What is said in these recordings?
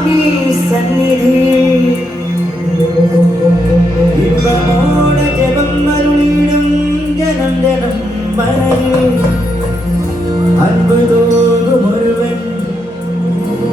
സന്നിധി. ഇമ്പമോടെ ജപം മരുളിടും ജനം ജനം മരയിൽ അൻപതോതു മുഴുവൻ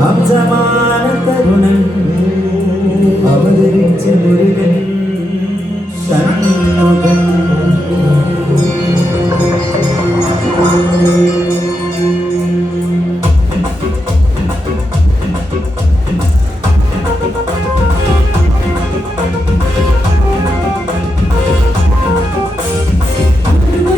അംശമാന തരുണൻ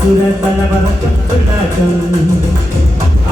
അസുര തലമറത്തുണ്ടാക്കം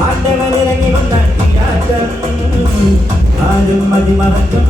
ആട്ടവനിറങ്ങി വന്ന ആരും മതി മറക്കും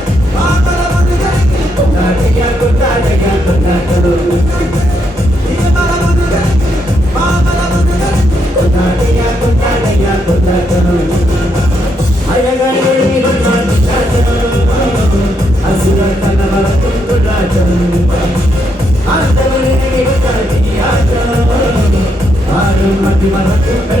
última noche.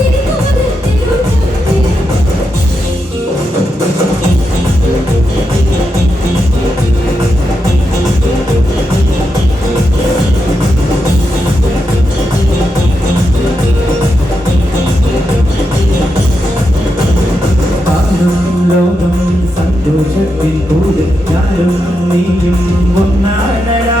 ഞാനും നീയും ഒന്നാടലാ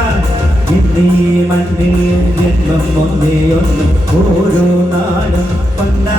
ഇന്നീ മണ്ണിൽ ജന്മം ഒന്നേ ഒന്ന് ഓരോ നാളും പണ്ടാ